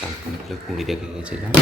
কালকে অনেকগুলো কুঁড়ি দেখে গেছিলাম।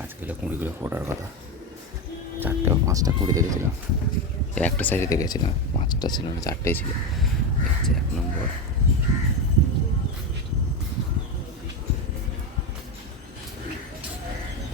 আজকেগুলো কুঁড়িগুলো ফোটার কথা। চারটে বা পাঁচটা কুঁড়ি দেখেছিলাম। একটা সাইডে দেখেছিলাম, পাঁচটা ছিল না, চারটেই ছিল। এক নম্বর।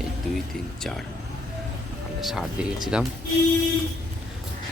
এই দুই, তিন, চার। আমরা সার দিয়ে গেছিলাম।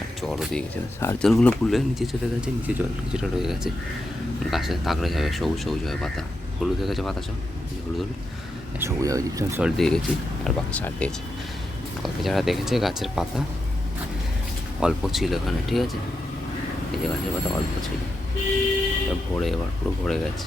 আর জলও দিয়ে গেছিলাম। সার জলগুলো পুলে নিচে চলে গেছে, নিচে জল কিছুটা রয়ে গেছে। গাছে তাগড়ে যাবে, সবুজ সবুজ হয় পাতা। হলুদ হয়ে গেছে যে হলুদ হলুদ। সবুজ জিপসাম সল্ট দিয়ে গেছি, আর বাকি সার দিয়েছি। কালকে যারা দেখেছে গাছের পাতা, অল্প ছিল এখানে, ঠিক আছে? এই যে গাছের পাতা অল্প ছিল। ভরে, এবার পুরো ভরে গেছে।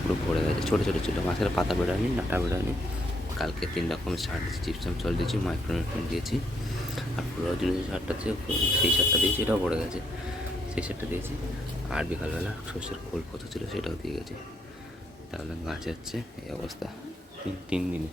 পুরো ভরে গেছে, ছোটো ছোটো ছিল। মাছের পাতা বেরোয়নি, ডাঁটা বেরোয়নি। কালকে তিন রকমের সার দিয়েছি চিপসাম জল দিয়েছি মাইক্রোনিউট্রেন দিয়েছি। আর পুরো যে সারটা দিয়ে সেই সারটা দিয়েছি, এটাও ভরে গেছে। সেই সারটা দিয়েছি। আর বিকালবেলা সর্ষের খোল পচা ছিল সেটাও দিয়ে গেছি। তাহলে গাছ হচ্ছে এই অবস্থা। তিন তিন দিনে।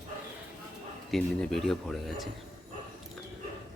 তিন দিনে বেরিয়ে ভরে গেছে।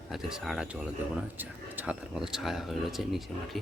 আজকে সারা জল দেবো না ছাতার মতো ছায়া হয়ে রয়েছে নিচে মাটি।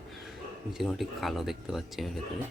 নিচের মাটি কালো দেখতে পাচ্ছি আমি ভেতরে।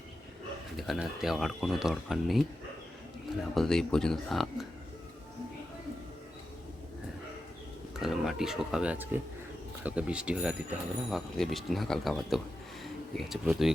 যেখানে দেওয়ার কোনো দরকার নেই। এখানে আপাতত এই পর্যন্ত থাক। হ্যাঁ, তাহলে মাটি শোকাবে আজকে। কালকে বৃষ্টি হলে দিতে হবে না, বা কালকে বৃষ্টি না, কালকে আবার দেবো। ঠিক আছে, পুরো দুই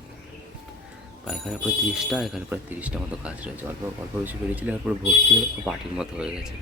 প্রায় এখানে প্রায় তিরিশটা, এখানে প্রায় তিরিশটা মতো গাছ রয়েছে। অল্প অল্প বেশি বেরিয়েছিল, আর পুরো ভর্তি হয়ে পাটির মতো হয়ে গেছে।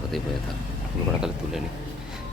কোথায় বয়ে থাক পুরোটা তাহলে তুলে নিই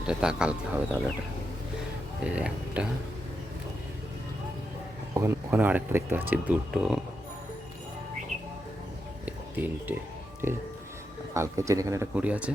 এটা তা কালকে হবে তাহলে এটা একটা ওখানে ওখানে আরেকটা দেখতে পাচ্ছি, দুটো, তিনটে, ঠিক আছে। কালকে এখানে একটা কুড়ি আছে,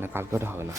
না কালকে ওটা হবে না।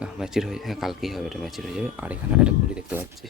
না ম্যাচির হয়ে হ্যাঁ কালকেই হবে, এটা ম্যাচির হয়ে যাবে। আর এখানে একটা কুড়ি দেখতে পাচ্ছি।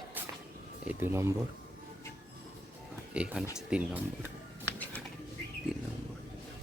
এই দু নম্বর। এইখানে হচ্ছে তিন নম্বর। তিন নম্বর।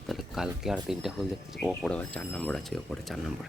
তাহলে কালকে আর তিনটা ফুল দেখতে ওপরে আবার চার নম্বর আছে, ওপরে চার নম্বর।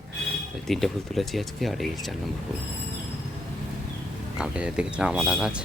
তিনটা ফুল তুলেছি আজকে, আর এই চার নম্বর ফুল। কালকে গাছ আমাদা গাছ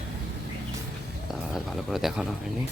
ভালো করে দেখানো হয়নি।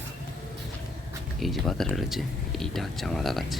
এই যে পাতাটা রয়েছে, এইটা হচ্ছে আমাদা গাছ।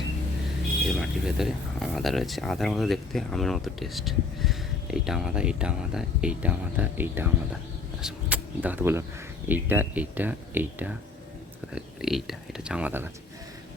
এই মাটির ভেতরে আমাদা রয়েছে। আদার মতো দেখতে, আমের মতো টেস্ট এইটা আমাদা এইটা আমাদা এইটা আমাদা এইটা আমাদা দাঁত বললাম। এইটা এইটা এইটা এইটা, এটা হচ্ছে আমাদা গাছ।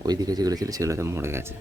ওই দিকে যেগুলো ছিল, সেগুলো তো মরে গেছে।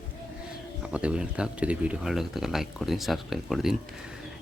আপাতত পর্যন্ত থাক। যদি ভিডিও ভালো লাগে, তাহলে লাইক করে দিন সাবস্ক্রাইব করে দিন।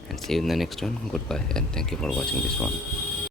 And see in the next one good bye and thank you for watching this one